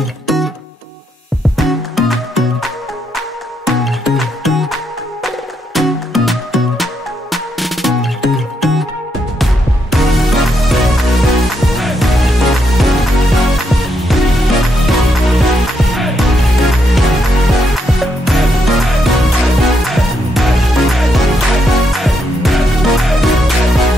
you.